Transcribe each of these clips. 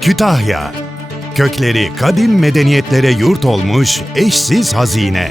Kütahya. Kökleri kadim medeniyetlere yurt olmuş eşsiz hazine.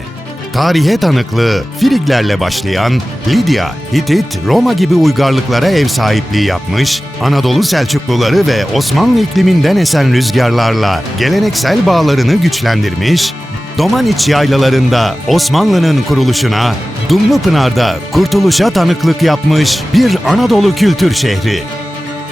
Tarihe tanıklığı Friglerle başlayan Lidya, Hitit, Roma gibi uygarlıklara ev sahipliği yapmış, Anadolu Selçukluları ve Osmanlı ikliminden esen rüzgarlarla geleneksel bağlarını güçlendirmiş, Domaniç yaylalarında Osmanlı'nın kuruluşuna, Dumlupınar'da kurtuluşa tanıklık yapmış bir Anadolu kültür şehri.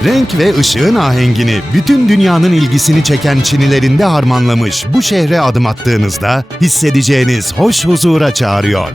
Renk ve ışığın ahengini bütün dünyanın ilgisini çeken çinilerinde harmanlamış bu şehre adım attığınızda hissedeceğiniz hoş huzura çağırıyor.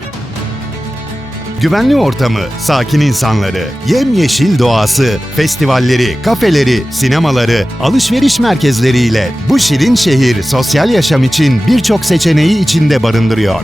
Güvenli ortamı, sakin insanları, yemyeşil doğası, festivalleri, kafeleri, sinemaları, alışveriş merkezleriyle bu şirin şehir sosyal yaşam için birçok seçeneği içinde barındırıyor.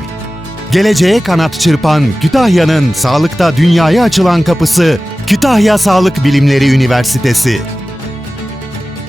Geleceğe kanat çırpan Kütahya'nın sağlıkta dünyaya açılan kapısı Kütahya Sağlık Bilimleri Üniversitesi.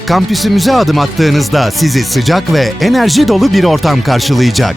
Kampüsümüze adım attığınızda sizi sıcak ve enerji dolu bir ortam karşılayacak.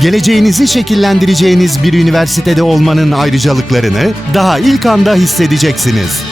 Geleceğinizi şekillendireceğiniz bir üniversitede olmanın ayrıcalıklarını daha ilk anda hissedeceksiniz.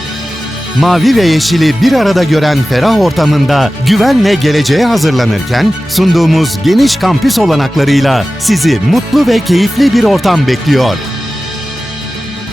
Mavi ve yeşili bir arada gören ferah ortamında güvenle geleceğe hazırlanırken sunduğumuz geniş kampüs olanaklarıyla sizi mutlu ve keyifli bir ortam bekliyor.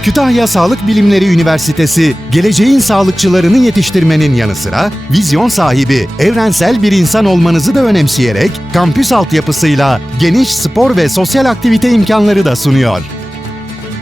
Kütahya Sağlık Bilimleri Üniversitesi, geleceğin sağlıkçılarını yetiştirmenin yanı sıra vizyon sahibi, evrensel bir insan olmanızı da önemseyerek kampüs altyapısıyla geniş spor ve sosyal aktivite imkanları da sunuyor.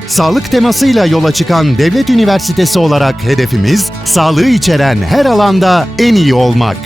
Sağlık temasıyla yola çıkan devlet üniversitesi olarak hedefimiz, sağlığı içeren her alanda en iyi olmak.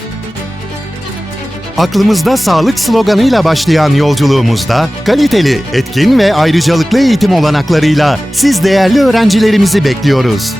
Aklımızda sağlık sloganıyla başlayan yolculuğumuzda kaliteli, etkin ve ayrıcalıklı eğitim olanaklarıyla siz değerli öğrencilerimizi bekliyoruz.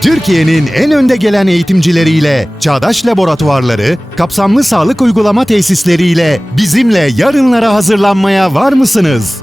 Türkiye'nin en önde gelen eğitimcileriyle, çağdaş laboratuvarları, kapsamlı sağlık uygulama tesisleriyle bizimle yarınlara hazırlanmaya var mısınız?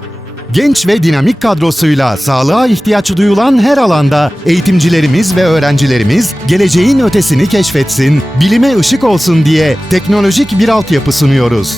Genç ve dinamik kadrosuyla sağlığa ihtiyaç duyulan her alanda eğitimcilerimiz ve öğrencilerimiz geleceğin ötesini keşfetsin, bilime ışık olsun diye teknolojik bir altyapı sunuyoruz.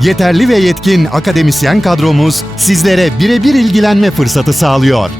Yeterli ve yetkin akademisyen kadromuz sizlere birebir ilgilenme fırsatı sağlıyor.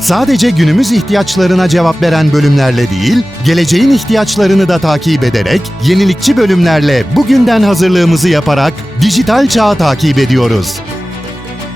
Sadece günümüz ihtiyaçlarına cevap veren bölümlerle değil, geleceğin ihtiyaçlarını da takip ederek, yenilikçi bölümlerle bugünden hazırlığımızı yaparak dijital çağı takip ediyoruz.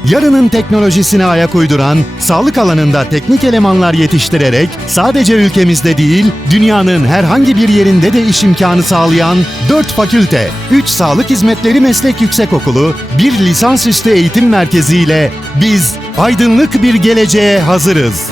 Yarının teknolojisine ayak uyduran, sağlık alanında teknik elemanlar yetiştirerek sadece ülkemizde değil, dünyanın herhangi bir yerinde de iş imkanı sağlayan 4 fakülte, 3 sağlık hizmetleri meslek yüksekokulu, bir lisansüstü eğitim merkezi ile biz aydınlık bir geleceğe hazırız.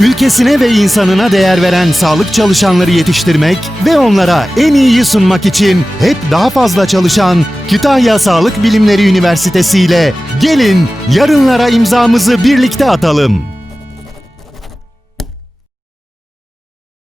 Ülkesine ve insanına değer veren sağlık çalışanları yetiştirmek ve onlara en iyiyi sunmak için hep daha fazla çalışan Kütahya Sağlık Bilimleri Üniversitesi ile gelin yarınlara imzamızı birlikte atalım.